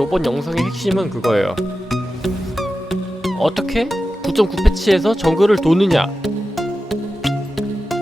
요번 영상의 핵심은 그거예요. 어떻게 9.9 패치에서 정글을 도느냐.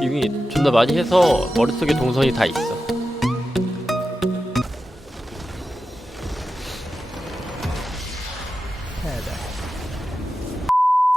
이미 존나 많이 해서 머릿속에 동선이 다 있어.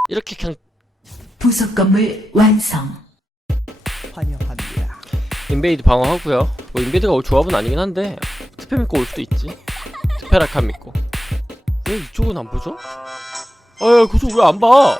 이렇게 그냥 부속 건물 완성. 환영합니다. 인베이드 방어하고요. 뭐 인베이드가 올 조합은 아니긴 한데 스페 믿고 올 수도 있지. 스페라칸 믿고. 왜 이쪽은 안 보죠? 아야 그쪽 왜 안 봐?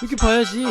이렇게 봐야지.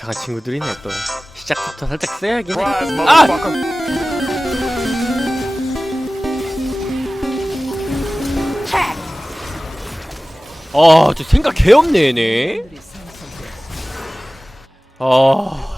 강한 친구들이네 또. 시작부터 살짝 세야긴 해. 아! 아, 저 생각 개 없네, 얘네. 아,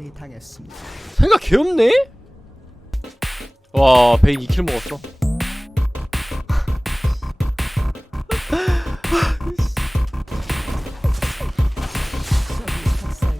이 당했습니다. 생각 개 없네? 와, 102킬 먹었어.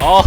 아.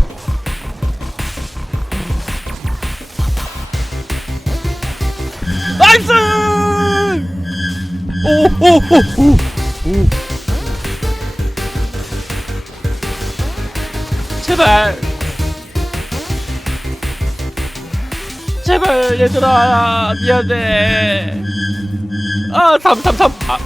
나이스! 오, 오, 오, 오, 오. 제발. 제발 얘들아. 미안해. 아 333. 아.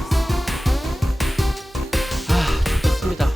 아 좋습니다.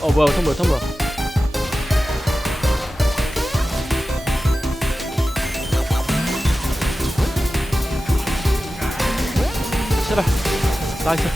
어 뭐야 선물 선물. 제발. 나이스.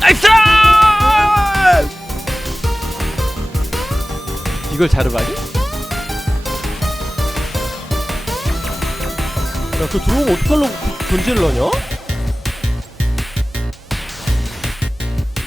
나이스 이걸 자르바니? 야, 그 들어오면 어떡하려고 그 견제를 하냐?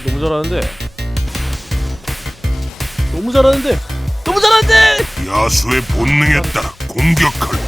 너무 잘하는데. 너무 잘하는데. 너무 잘하는데! 야수의 본능에 따라 공격할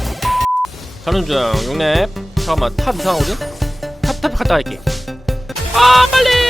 가는 중, 용랩. 잠깐만, 탑 이상하거든? 탑, 탑 갔다 갈게. 아, 빨리!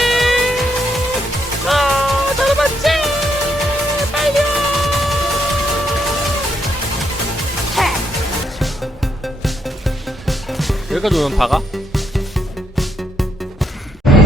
여기까지 오면 박아?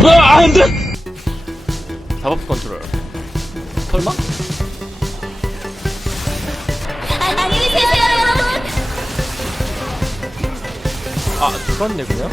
아, 안 돼! 잡업 컨트롤. 설마? 안녕히 계세요, 여러분. 아, 죽었네, 그냥?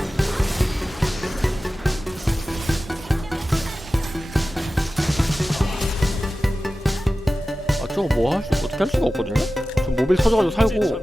아, 저거 뭐 할 수, 어떻게 할 수가 없거든요? 저 모빌 터져가지고 살고.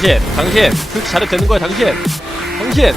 당신, 당신, 그렇게 잘해도 되는 거야, 당신! 당신!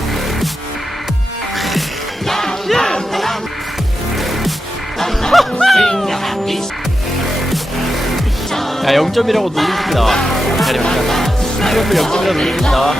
야 0점이라고 놀린 새끼 나와 기다려봐 트러플 0점이라고 놀린 새끼 나와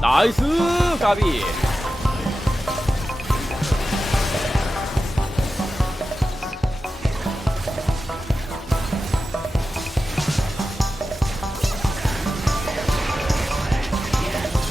나이스 가비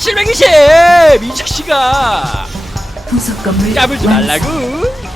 칠백이십 이 자식아 부속 건물 까불지 완성. 말라고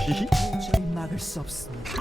도저히 막을 수 없습니다.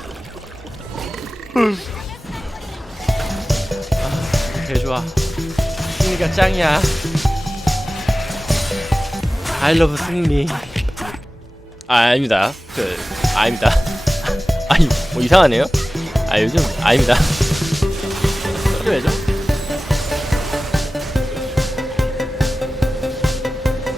개 좋아. 승리가 짱이야. I love 승리. 아, 아닙니다. 그, 아닙니다. 아니, 뭐 이상하네요? 아 요즘 아닙니다. 필요해죠?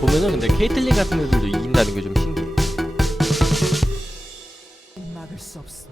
보면은 근데 케이틀링 같은 애들도 이긴다는 게 좀 신기해. 막을 수 없어.